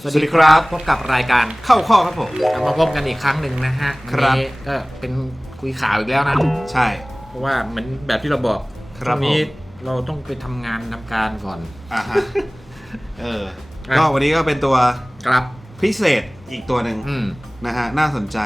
สวัสดีครับพบกับรายการเข้าข้อครับผมกลับมาพบกันอีกครั้งหนึ่งนะฮะครับ วันนี้ก็เป็นคุยข่าวอีกแล้วนะ ใช่ เพราะว่าเหมือนแบบที่เราบอกครับช่วงนี้ผม เราต้องไปทำงานทำการก่อน อ่าฮะเอออะก็วันนี้ก็เป็นตัวครับ พิเศษอีกตัวหนึ่งอืม นะฮะน่าสนใจ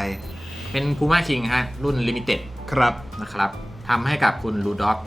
เป็นพูม่าคิงฮะ รุ่นลิมิเต็ดครับนะครับทำให้กับคุณลูดอฟ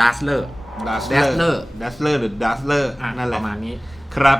ดัสเลอร์ ดัส Dazzler ดัสเลอร์หรือดัสเลอร์นั่นแหปละระมาณนี้ ครับ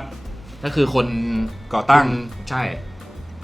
ก็คือคนก่อตั้งคุณใช่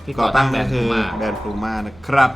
ที่ก่อตั้งแบรก็นด์คืพูอม่าแบรนด์พูม่านะครับ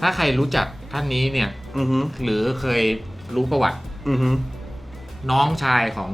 ถ้าใครรู้จักท่านนี้เนี่ย อือฮึหรือเคยรู้ประวัติอือฮึน้องชายของ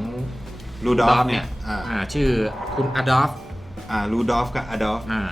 ลูดอฟ Rudolph เนี่ยอ่าอ่าชื่อคุณอดอฟอ่าลูดอฟกับอดอฟอ่า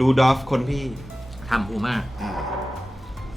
ลูดอฟคนพี่ทำพูม่าอ่า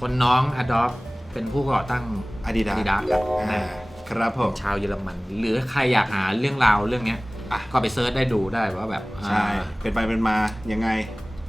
คนน้องอดอฟเป็นผู้ก่อตั้งอาดิดา Adidas อ่าครับผม ชาวเยอรมัน หรือใครอยากหาเรื่องราวเรื่องเนี้ย อะก็ไปเซิร์ชได้ดูได้ว่าแบบใช่อ่าเป็นไปเป็นมายังไง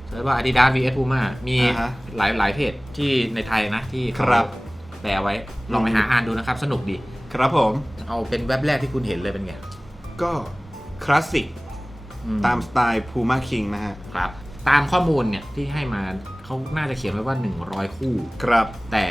เซิร์ชว่า Adidas vs Puma มีอ่าฮะหลายหลายเพจที่ในไทยนะที่เขาครับ แปลไว้ลองไปอืมหาอ่านดูนะครับ สนุกดี ครับผมเอาเป็นเว็บแรกที่คุณเห็นเลยเป็นไงก็คลาสสิกอืตามสไตล์พูม่าคิงนะฮะ ครับ ตามข้อมูลเนี่ยที่ให้มาเขาน่าจะเขียนไว้ว่า 100 คู่ ครับ แต่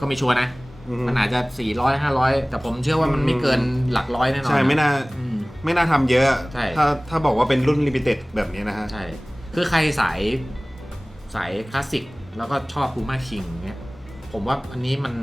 ก็ไม่ชัวร์นะ อือฮึมันอาจจะ 400 500 แต่ผมเชื่อว่ามันไม่เกินหลักร้อยแน่นอนใช่ไม่น่าอืม ไม่น่าทำเยอะ ใช่ ถ้าถ้าบอกว่าเป็นรุ่นลิมิเต็ดแบบนี้นะฮะ ใช่ คือใครสายสายคลาสสิก แล้วก็ชอบ Puma King เนี้ยผมว่าอันนี้มัน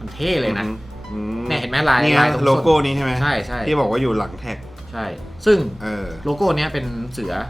มันเท่เลยนะ อืมเนี่ยเห็นไหมลายนี่ลายฮะตรงส้นโลโก้นี้ใช่ไหมใช่ใช่ที่บอกว่าอยู่หลังแท็ก ใช่ ซึ่งเออโลโก้เนี้ยเป็นเสืออะ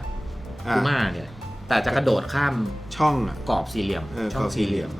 Puma เนี่ย แต่จะกระโดดข้ามช่องอะกรอบสี่เหลี่ยมเออช่องกรอบสี่สี่เหเหลี่ลี่ยยมม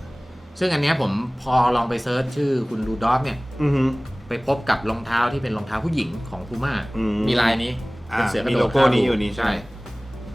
ซึ่งอันเนี้ยผมพอลองไปเซิร์ชชื่อคุณรูดอฟเนี่ย อือฮึ ไปพบกับรองเท้าที่เป็นรองเท้าผู้หญิงของ Puma อืม มีลายนี้อะเป็นเสือกระมีโดโลดโก้ข้ามนี้อยู่นี่ใช่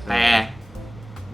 ใช่ไหม แต่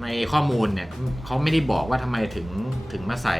ในข้อมูลเนี่ยเขาไม่ได้บอกว่าทำไมถึงถึงมาใส่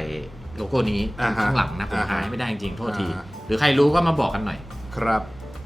โลโก้นี้อ่าฮะข้างหลังนะผมอ่าฮะหาไม่ได้จริงๆโทษที อ่าหรือใครรู้ก็มาบอกกันหน่อยครับ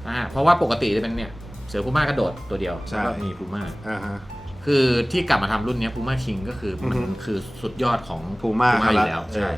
อ่าเพราะว่าปกติจะเป็นเนี่ยเสือพูม่ากระโดดตัวเดียวใช่ แล้วก็มีพูม่าอ่าฮะ คือที่กลับมาทำรุ่นเนี้พูม่าคิงก็คือมันอือฮึ คือสุดยอดของ Puma อเขายู่ละแล้วเออใช่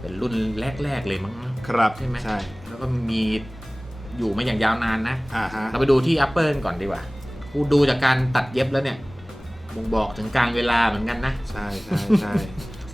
เป็นรุ่นแรกๆเลยมั้ง ครับใช่ไหม ใช่แล้ว ก็มีอยู่มาอย่างยาวนานนะ อ่าฮะเราไปดูที่ Apple ก่อนดีกว่ากูดูจากการตัดเย็บแล้วเนี่ยบ่งบอกถึงการเวลาเหมือนกันนะ ใช่ใช่ใช่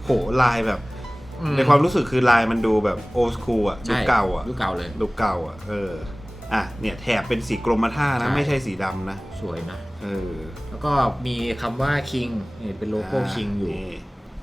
โหลายแบบ อืในความรู้สึกคือลายมันดูแบบโอ s คูลอะดูใช่เก่าอะยุคเก่าเลย ดูเก่าอะเอออะเนี่ยแถบเป็นสีกรมท่านะ ใช่ ไม่ใช่สีดำนะสวยนะ เออแล้วก็มีคำว่า King นี่เป็นโลโก้ King อยู่นี่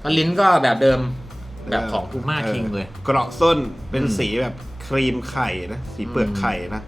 ก็ลิ้นก็แบบเดิมแบบของเ Puma King เลย เกราะส้นเป็นอืม สีแบบ ครีมไข่นะ สีเปลือกอืมไข่นะ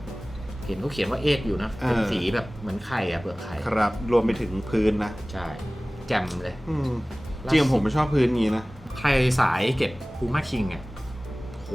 เห็นเขาเขียนว่าเอกอยู่นะ เออ เป็นสีแบบเหมือนไข่อะเปลือกไข่ ครับ รวมไปถึงพื้นนะใช่ แจ่มเลย อืมจริงๆผมไม่ชอบพื้นนี้นะ ใครสายเก็บ Puma King อะโห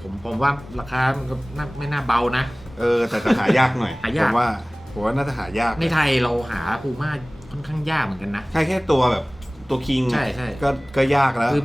ผมผมว่าราคามันก็น่าไม่น่าเบานะ เออ แต่จะหายากหน่อย หายาก ผมว่าผมว่าน่าจะหายากในไทยเราหา Puma ค่อนข้างยากเหมือนกันนะแค่แค่ตัวแบบตัวคิงใช่ใช่ ก็ก็ยากแล้ว คือ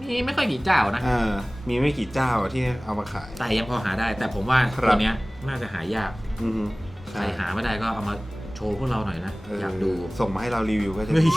มีไม่ค่อยกี่เจ้านะ เออมีไม่กี่เจ้าที่เอามาขาย แต่ยังพอหาได้ แต่ผมว่าครับ ตัวเนี้ยน่าจะหายาก อือฮึใครหาไม่ได้ก็เอามาโชว์พวกเราหน่อยนะ เอยากดูส่งมาให้เรารีวิวก็จะเฮ้ย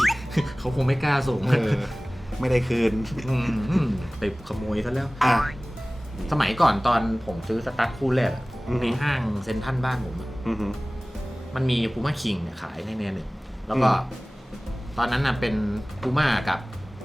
เขาคงไม่กล้าส่งเออไม่ได้คืน มไปขโมยซะแล้ว อะ สมัยก่อนตอนผมซื้อสตาร์ทคู่แรกอะอือฮึ ในห้างเซ็นทรัลบ้านผมอะอือฮึมันมีพูม่าคิงเนี่ยขายในแน่หนึ่งแล้วก็ อืม ตอนนั้นน่ะเป็นพูม่ากับ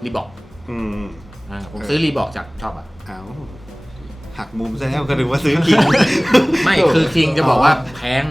รีบอก อืม ผมเออซื้อรีบอกจากช็อปอะ เอาหักมุมซะแล้วก็ถึงว่าซื้อคิงไม่คือคิงจะบอกว่าแพง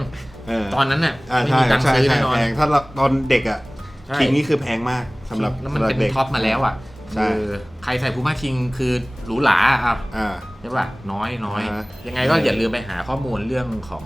เออ ตอนนั้นน่ะอ่าไม่ใช่มีตังค์ใช่ซื้อใช่แน่นอน แพงถ้าเราตอนเด็กอะใช่ คิงนี่คือแพงมากสำหรับแล้วมันสำหรับเป็นเด็ก ท็อปมาแล้วอะใช่ คือใครใส่พูม่าคิงคือหรูหราอะอ่า ใช่ป่ะน้อยน้อยอ่าฮะ ยังไงก็อย่าลืมไปหาข้อมูลเรื่องของ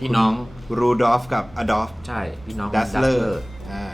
พี่น้องรูดอฟกับอดอฟใช่พี่น้อง ดัสเลอ Dazzler ร์อ่า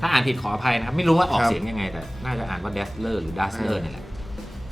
ถ้าอ่านผิดขออภัยนะครับ ไม่รู้ว่าออกครับเสียงยังไง แต่น่าจะอ่านว่า Dazzler หรือ Dazzler อ่าเนี่ยแหละ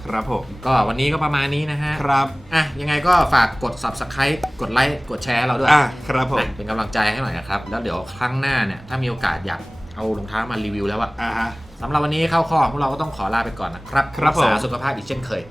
ครับผมก็วันนี้ก็ประมาณนี้นะฮะ ครับอะยังไงก็ฝากกด subscribe กดไลค์กดแชร์ให้เราด้วยอะครับผมอะเป็นกำลังใจให้หน่อยนะครับ แล้วเดี๋ยวครั้งหน้าเนี่ย ถ้ามีโอกาสอยากเอารองเท้ามารีวิวแล้วอะอ่าฮะ สำหรับวันนี้เข้าข้อของพวกเราก็ต้องขอลาไปก่อนนะครับครับษาผมสุขภาพอีกเช่นเคย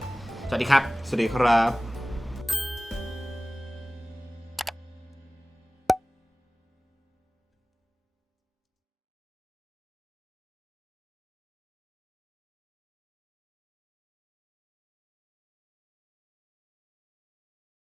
สวัสดีครับ สวัสดีครับ